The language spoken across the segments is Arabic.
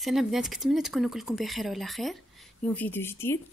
سلام بنات كنتمنى تكونوا كلكم بخير وعلى خير. اليوم فيديو جديد.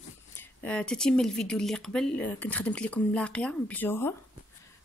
آه تتم الفيديو اللي قبل. آه كنت خدمت لكم ملاقية بالجوهر.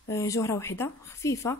آه جوهرة وحدة خفيفة.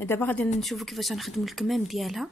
دابا غادي نشوفوا كيفاش غنخدموا الكمام ديالها.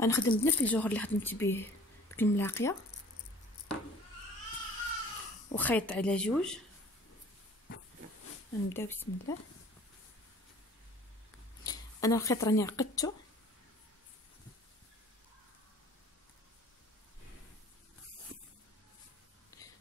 أنا خدمت نفس الجوهر اللي خدمت به ديك الملاقية. وخيط على جوج. نبداو بسم الله. أنا الخيط راني عقدته.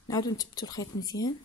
نعاودو نثبتو الخيط مزيان.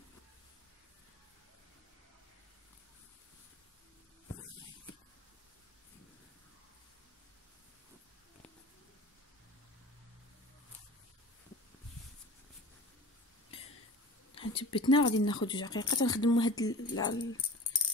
ثبتنا غادي ناخذ جوج عقيقات غنخدمو هاد ال...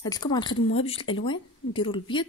هاد الكم غنخدموها بجوج الألوان نديرو البيض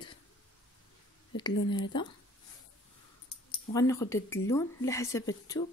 هاد اللون هذا وغناخد هاد اللون على حسب الثوب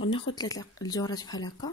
وناخد ثلاث الجورات بحال هكا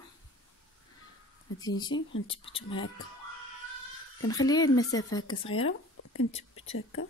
غادي نجي نثبتهم هكا. كنخلي المسافة هكا صغيرة كنثبت هكا.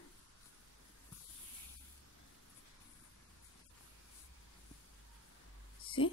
سي؟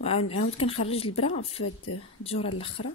وعاود كنخرج البرا في هاد الجوره الأخرى.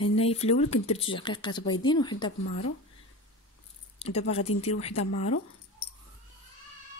هنايا في الأول كنت درت جوج عقيقات بيضين وحدة ب marron. دابا غادي ندير وحدة marron.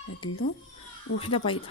هاد اللون وحدة بيضة.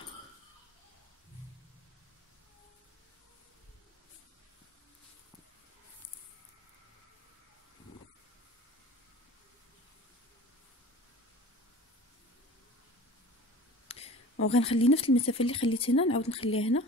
وغنخلي نفس المسافة اللي خليت هنا نعاود نخليها هنا.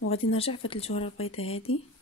وغادي نرجع في الجوهرة البيضاء هذه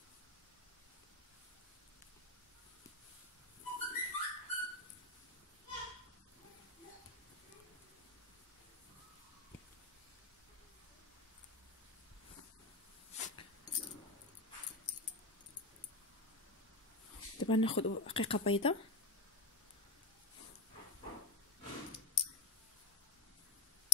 دابا ناخذ دقيقه بيضاء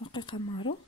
دقيقه مارو.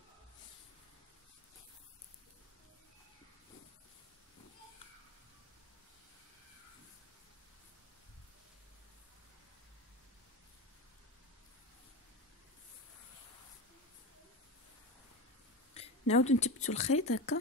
نعاودو نثبتو الخيط هكا.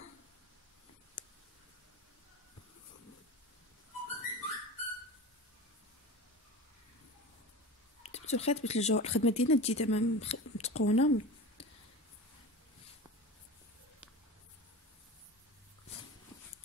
ثبتو الخيط باش الجو الخدمة ديالنا تجي زعما متقونة.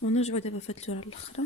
ونرجعو دابا في هاد الجوره الاخرى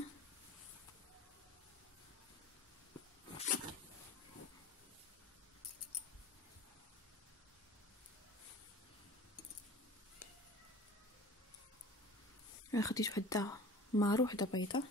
خديت وحده مارو وحده بيضه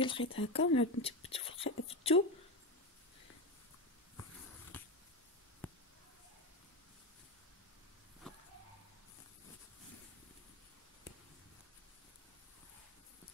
ندير الخيط هكا ونعاود نثبتو في الخيط في الثوب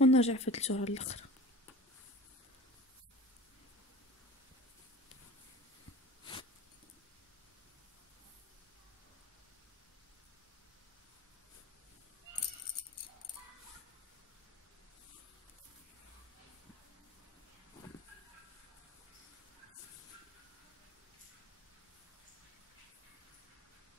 ونرجع في الجوره الأخرى.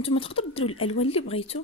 نتوما تقدروا ديروا الألوان اللي بغيتو.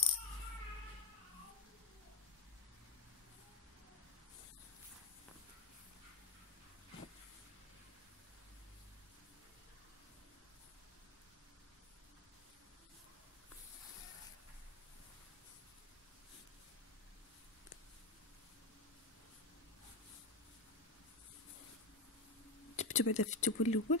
جبته بعدا في التوب الأول.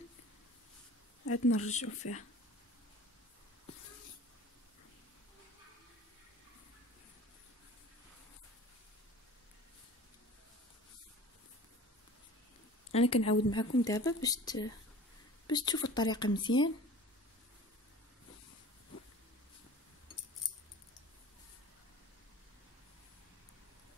عاد نرجعو فيه أنا كنعاود معكم دابا باش ت... باش تشوفوا الطريقة مزيان.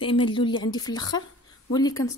دائما اللون اللي عندي في الأخر هو اللي كنت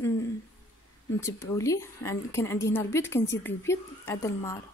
نتبعوا ليه كان عندي هنا البيض كنزيد البيض عاد المار.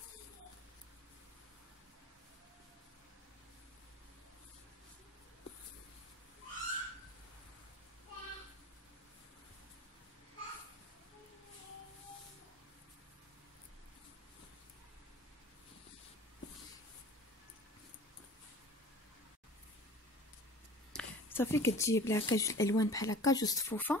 صافي كتجيب لها جوج الألوان بحال هكا جوج صفوفة.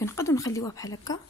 كنقدروا نخليوها بحال هكا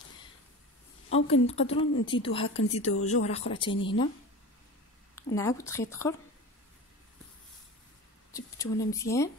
أو كنقدروا نزيدوها كنزيدو جوهره أخرى تاني هنا. نعاود خيط أخر. جبتو هنا مزيان.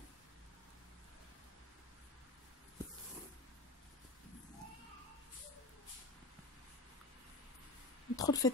ندخل في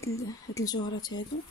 هاد الجوهرات هادو.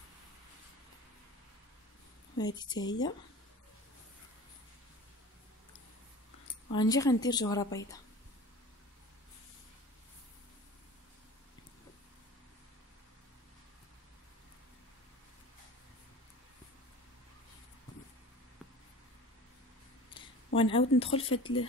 وهذه حتى هي. غنجي غندير جوهرة بيضه ونعاود ندخل في هاد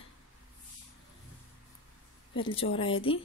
في هاد الجوهرة هادي.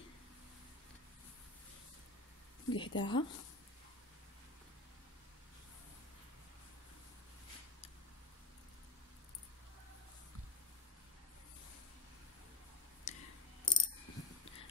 اللي حداها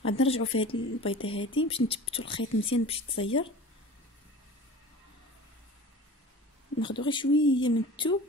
غادي نرجعوا في هذه البيضه هذه باش نثبتوا الخيط مزيان باش يتزير ناخذ غير شوية من الثوب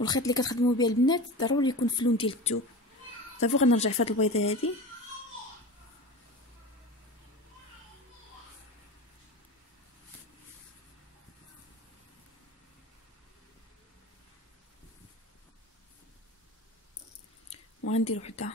والخيط اللي كتخدموا به البنات ضروري يكون في اللون ديال الثوب صافي غنرجع في هذه البيضة هذه وغندير وحده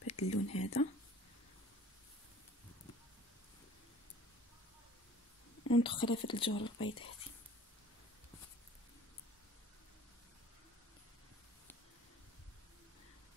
بهذا اللون هذا. وندخلها في الجوهره البيضاء هذه.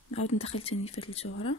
نعاود ندخل تاني في الجوهرة.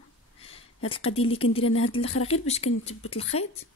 هاد القضية اللي كندير أنا هاد الآخر غير باش كنثبت الخيط.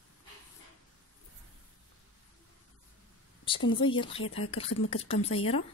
باش كنزير الخيط هكا الخدمة كتبقى مزيرة.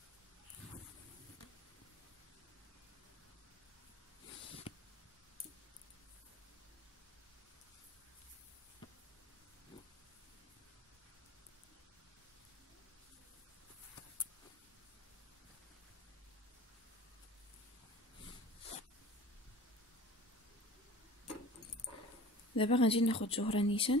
دابا غنجي ناخذ جوهرة نيشان.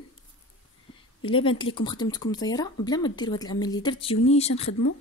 إلا بانت لكم خدمتكم مزيره بلا ما ديروا هاد العمل اللي درت جيو نيشان خدموا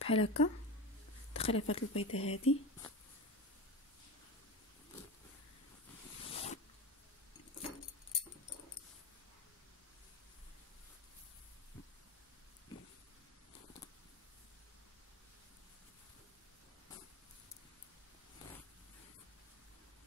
بحال هكا. دخلها في هاد البيضة هادي.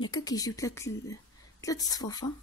هكا كيجيو ثلاث ثلاث صفوفة.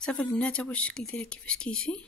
صافي البنات هو الشكل ديالها كيفاش كيجي؟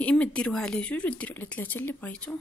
يا إما ديروها على جوج و ديروا على ثلاثة اللي بغيتو.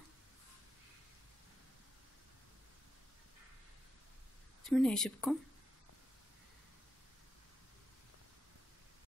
نتمنى يعجبكم.